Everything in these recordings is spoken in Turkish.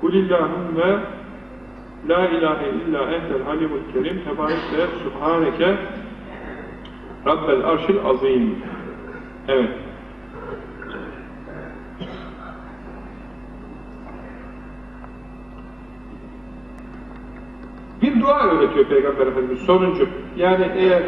Kulillahümme La ilahe illa entel halimul kerim tebareke subhaneke Rabbel arşil azim. Evet. Bir dua öğretiyor Peygamber Efendimiz sonuncu. Yani eğer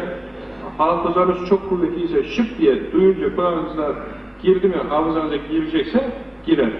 hafızanız çok kuvvetliyse şıp diye duyunca Kur'an'ınıza girdi mi, hafızanıza girecekse girer.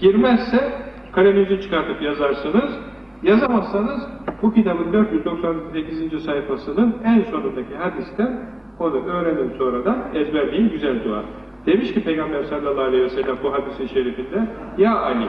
Girmezse kaleminizi çıkartıp yazarsınız. Yazamazsanız bu kitabın 498. sayfasının en sonundaki hadisten onu öğrenin sonradan ezberleyin güzel dua. Demiş ki Peygamber sallallahu aleyhi ve sellem bu hadisi şerifinde Ya Ali,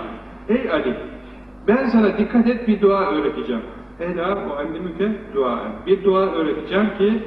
ey Ali ben sana dikkat et bir dua öğreteceğim. Ela muallimüke dua. Bir dua öğreteceğim ki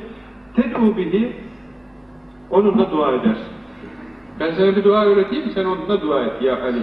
ted'u bihi onunla dua edersin. Ben sana bir dua öğreteyim, sen onunla dua et ya Ali.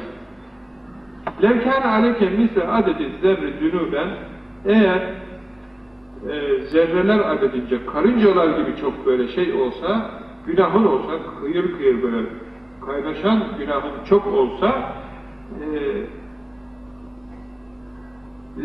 Levkâne aleyke misle adedi zerri cünüben eğer e, zerreler adedince karıncalar gibi çok böyle şey olsa, günahın olsa, kıyır kıyır böyle kaynaşan günahın çok olsa e,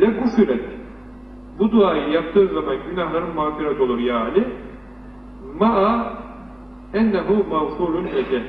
le gufiret bu duayı yaptığı zaman günahların mağfiret olur ya Ali. ma'a ennehu mağfurun ece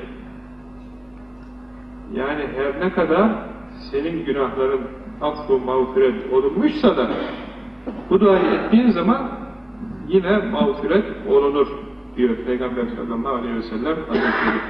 yani her ne kadar senin günahların affı mağfiret olunmuşsa da bu duayı ettiğin zaman yine mağfiret olunur diyor Peygamber sallallahu aleyhi ve sellem Hazretleri.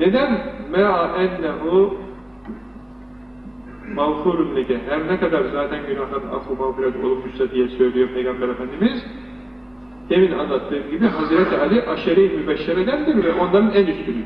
Neden mea ennehu mağfurun leke her ne kadar zaten günahların affı mağfiret olunmuşsa diye söylüyor Peygamber Efendimiz demin anlattığım gibi Hazreti Ali aşere-i mübeşşeredendir ve onların en üstünü.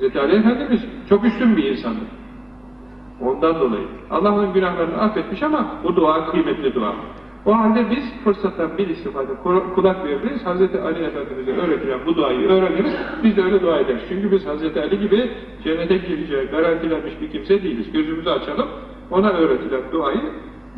Hazreti Ali Efendimiz çok üstün bir insandır. Ondan dolayı. Allah onun günahlarını affetmiş ama bu dua kıymetli dua. O halde biz fırsattan bir istifade kulak veririz, Hazreti Ali Efendimiz'e öğretilen bu duayı öğreniriz, biz de öyle dua ederiz. Çünkü biz Hazreti Ali gibi cennete gireceği garantilenmiş bir kimse değiliz. Gözümüzü açalım, ona öğretilen duayı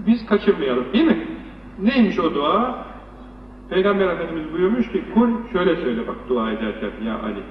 biz kaçırmayalım değil mi? Neymiş o dua? Peygamber Efendimiz buyurmuş ki, kul şöyle söyle bak dua ederken ya Ali.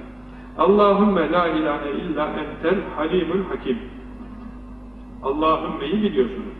Allahümme la ilahe illa entel halimul hakim. Allahümme'yi biliyorsunuz.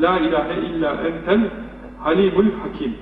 La ilahe illa entel halimul hakim.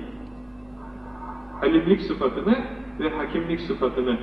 Halimlik sıfatını ve hakimlik sıfatını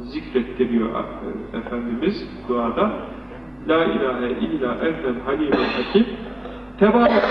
zikrettiriyor Efendimiz duada. La ilahe illa entel halimul hakim. Tebarek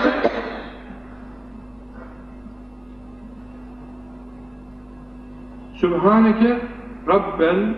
Sübhaneke Rabbel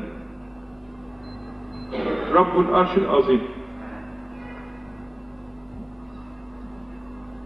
Rabbul Arşil Azim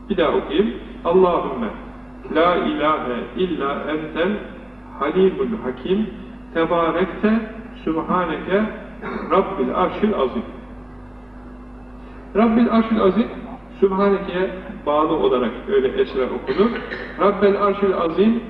Bir daha okuyayım. Allahümme La ilahe illa entel halimul hakim tebarekte sübhaneke Rabbil arşil azim Rabbil arşil azim Sübhaneke'ye bağlı olarak öyle esra okunur. Rabbel arşil azim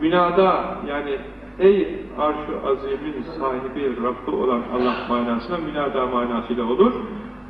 münada yani ey arş-ı azimin sahibi Rabbı olan Allah manasına münada manasıyla olur.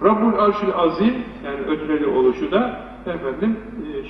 Rabbul arşil azim yani ötüreli oluşu da efendim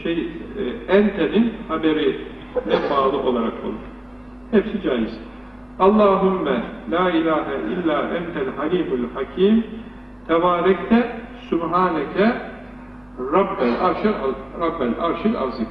şey entenin haberi ne bağlı olarak olur. Hepsi caiz. Allahümme la ilahe illa entel halimul hakim tebarekte subhaneke rabbel arşil rabbel arşil azim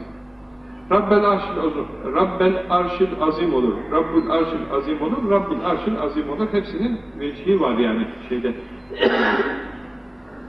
Rabbel arşil azim, Rabbel arşil azim olur, Rabbul arşil azim olur, Rabbul arşil azim olur. Hepsinin vecihi var yani şeyde,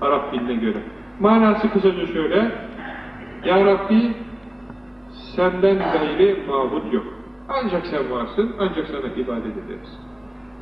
Arap diline göre. Manası kısaca şöyle, Ya Rabbi senden gayri mabut yok. Ancak sen varsın, ancak sana ibadet ederiz.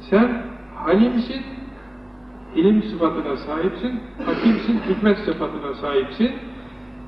Sen halimsin, ilim sıfatına sahipsin, hakimsin, hikmet sıfatına sahipsin,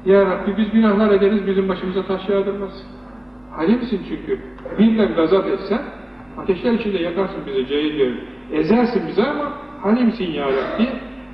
ya Rabbi biz günahlar ederiz, bizim başımıza taş yağdırmaz. Halimsin çünkü. Birle gazap etsen, ateşler içinde yakarsın bizi cehil görür. Ezersin bizi ama halimsin ya Rabbi,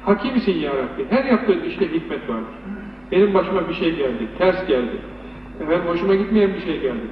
hakimsin ya Rabbi. Her yaptığın işte hikmet vardır. Benim başıma bir şey geldi, ters geldi. Efendim hoşuma gitmeyen bir şey geldi.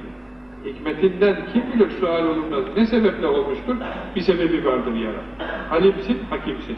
Hikmetinden kim bilir sual olunmaz. Ne sebeple olmuştur? Bir sebebi vardır ya Rabbi. Halimsin, hakimsin.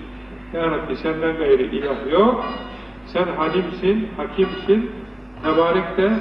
Ya Rabbi senden gayrı ilah yok. Sen halimsin, hakimsin, tebarek de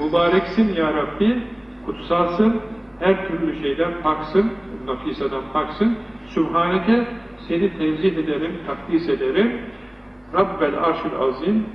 mübareksin ya Rabbi, kutsalsın, her türlü şeyden paksın, nafisadan paksın. Sübhaneke, seni tenzih ederim, takdis ederim. Rabbel arşül azim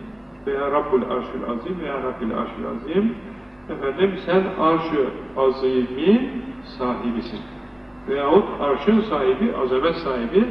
veya Rabbul arşül azim veya Rabbil arşül azim. Efendim sen arşı azimin sahibisin. Veyahut arşın sahibi, azamet sahibi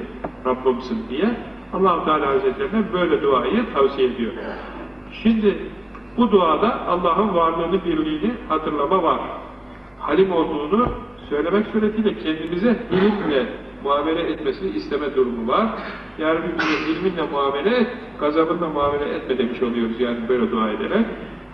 Rabbimsin diye allah Teala Hazretlerine böyle duayı tavsiye ediyor. Şimdi bu duada Allah'ın varlığını, birliğini hatırlama var. Halim olduğunu söylemek suretiyle kendimize ilimle muamele etmesini isteme durumu var. Yani bize ilminle muamele et, gazabınla muamele etme demiş oluyoruz yani böyle dua ederek.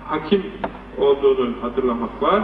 Hakim olduğunu hatırlamak var.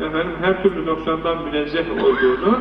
Efendim her türlü noksandan münezzeh olduğunu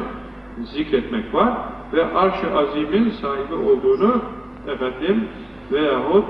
zikretmek var. Ve arş-ı azimin sahibi olduğunu efendim veyahut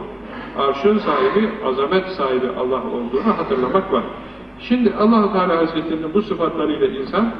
arşın sahibi, azamet sahibi Allah olduğunu hatırlamak var. Şimdi allah Teala Hazretleri'nin bu sıfatlarıyla insan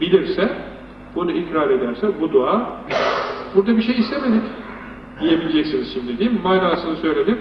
bilirse, bunu ikrar ederse bu dua, burada bir şey istemedik diyebileceksiniz şimdi değil mi? Manasını söyledim.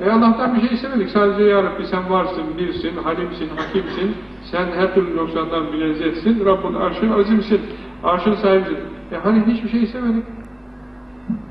E Allah'tan bir şey istemedik. Sadece Ya Rabbi sen varsın, birsin, halimsin, hakimsin. Sen her türlü noksandan münezzehsin. Rabbin arşın azimsin. Arşın sahibisin. E hani hiçbir şey istemedik.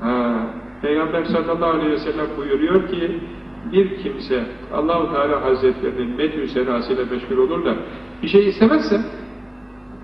Ha, Peygamber sallallahu aleyhi ve sellem buyuruyor ki bir kimse Allahu Teala Hazretlerinin medhü senasıyla meşgul olur da bir şey istemezse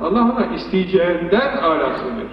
Allah ona isteyeceğinden alasını.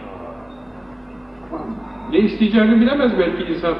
Ne isteyeceğini bilemez belki insan.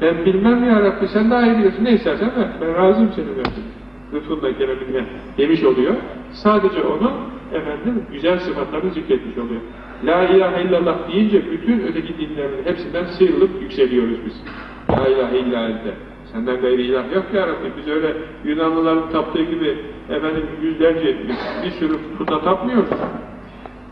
Ben bilmem ya Rabbi sen daha iyi biliyorsun. Ne istersen ver. Ben razıyım senin versin. Lütfunla keremine demiş oluyor. Sadece onu efendim güzel sıfatlarını zikretmiş oluyor. La ilahe illallah deyince bütün öteki dinlerin hepsinden sıyrılıp yükseliyoruz biz. La ilahe illallah. Senden gayri ilah yok ya Rabbi. Biz öyle Yunanlıların taptığı gibi efendim yüzlerce bir sürü puta tapmıyoruz.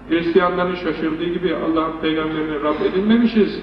Hristiyanların şaşırdığı gibi Allah'ın peygamberini Rab edinmemişiz.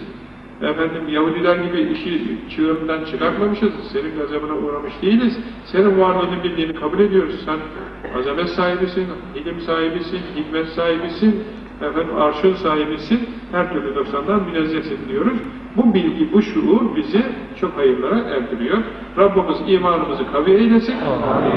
Efendim Yahudiler gibi işi çığırından çıkartmamışız. Senin gazabına uğramış değiliz. Senin varlığını bildiğini kabul ediyoruz. Sen azamet sahibisin, ilim sahibisin, hikmet sahibisin, efendim arşın sahibisin, her türlü noksandan münezzehsin diyoruz. Bu bilgi, bu şuur bizi çok hayırlara erdiriyor. Rabbimiz imanımızı kavi eylesin.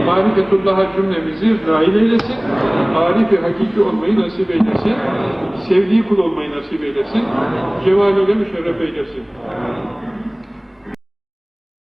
Marifetullah'a cümlemizi nail eylesin. Arifi hakiki olmayı nasip eylesin. Sevdiği kul olmayı nasip eylesin. Cemaliyle müşerref eylesin.